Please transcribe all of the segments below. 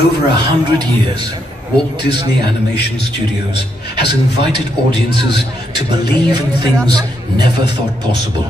over a hundred years, Walt Disney Animation Studios has invited audiences to believe in things never thought possible.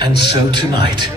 And so tonight,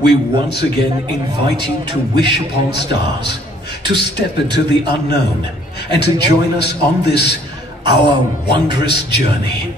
we once again invite you to wish upon stars, to step into the unknown, and to join us on this, our wondrous journey.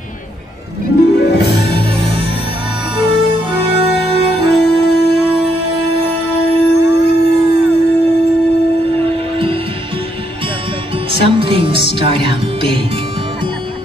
Some things start out big,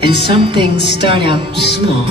and some things start out small.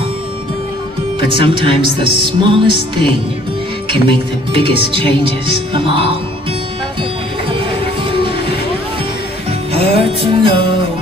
But sometimes the smallest thing can make the biggest changes of all. Hard to know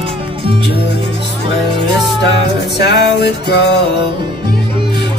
just where it starts, how it grows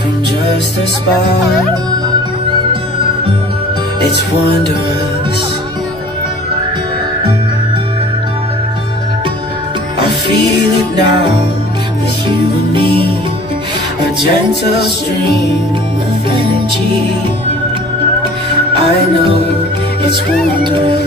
from just a spark. It's wondrous. Feel it now with you and me, a gentle stream of energy. I know it's wondrous.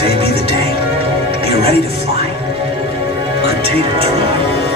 day be the day that ready to fly. Untainted Troy.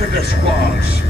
after the squash.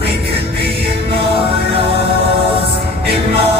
We could be immortals, immortals.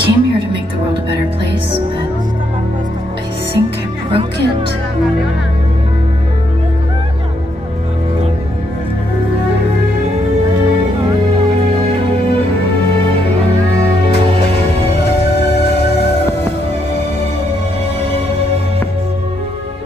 came here to make the world a better place, but I think I broke it.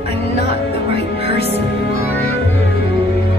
I'm not the right person.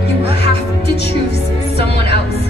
You have to choose someone else.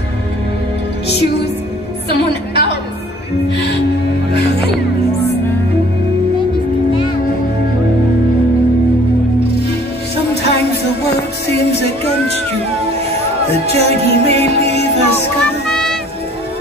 journey may leave us scars,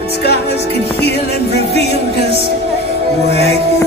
but scars can heal and reveal us where you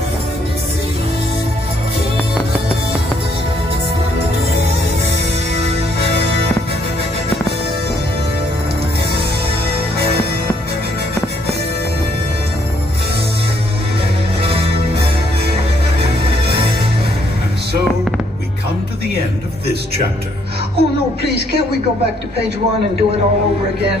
go back to page one and do it all over again?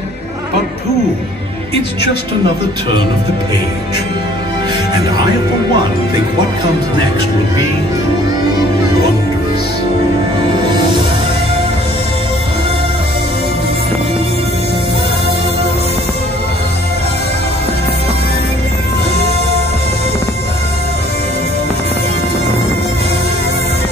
But Pooh, it's just another turn of the page. And I, for one, think what comes next will be